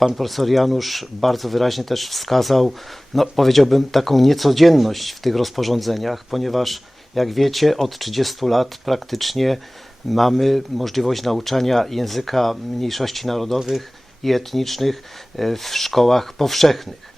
Pan profesor Janusz bardzo wyraźnie też wskazał, no powiedziałbym, taką niecodzienność w tych rozporządzeniach, ponieważ jak wiecie, od 30 lat praktycznie mamy możliwość nauczania języka mniejszości narodowych i etnicznych e, w szkołach powszechnych.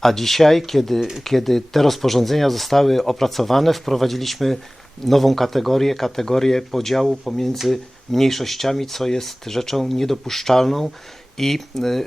A dzisiaj, kiedy, kiedy te rozporządzenia zostały opracowane, wprowadziliśmy nową kategorię, kategorię podziału pomiędzy mniejszościami, co jest rzeczą niedopuszczalną i y,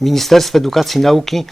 Ministerstwo Edukacji i Nauki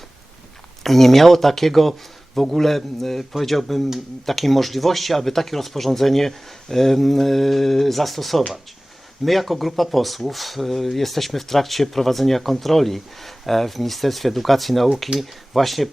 nie miało takiego w ogóle, y, powiedziałbym, takiej możliwości, aby takie rozporządzenie y, zastosować. My jako grupa posłów jesteśmy w trakcie prowadzenia kontroli e, w Ministerstwie Edukacji i Nauki właśnie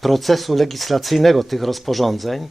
procesu legislacyjnego tych rozporządzeń.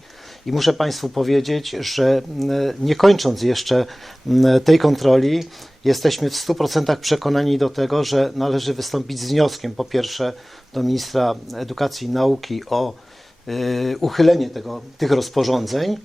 I muszę Państwu powiedzieć, że m, nie kończąc jeszcze m, tej kontroli, jesteśmy w 100% przekonani do tego, że należy wystąpić z wnioskiem po pierwsze do ministra edukacji i nauki o y, uchylenie tego, tych rozporządzeń.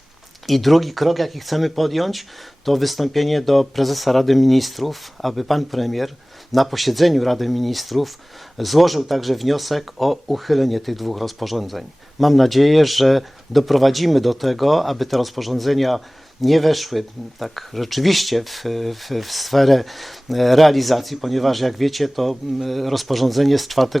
I drugi krok, jaki chcemy podjąć, to wystąpienie do prezesa Rady Ministrów, aby pan premier na posiedzeniu Rady Ministrów złożył także wniosek o uchylenie tych dwóch rozporządzeń. Mam nadzieję, że doprowadzimy do tego, aby te rozporządzenia nie weszły tak rzeczywiście w, w, w sferę e, realizacji, ponieważ jak wiecie, to rozporządzenie z 4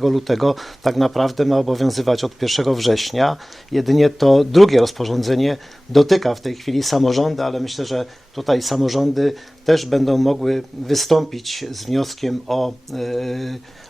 lutego tak naprawdę ma obowiązywać od 1 września. Jedynie to drugie rozporządzenie dotyka w tej chwili samorządy, ale myślę, że tutaj samorządy też będą mogły wystąpić z wnioskiem o e,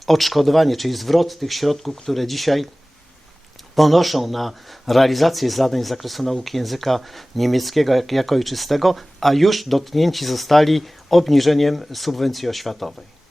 odszkodowanie, czyli zwrot tych środków, które dzisiaj ponoszą na realizację zadań z zakresu nauki języka niemieckiego jak, jako ojczystego, a już dotknięci zostali obniżeniem subwencji oświatowej.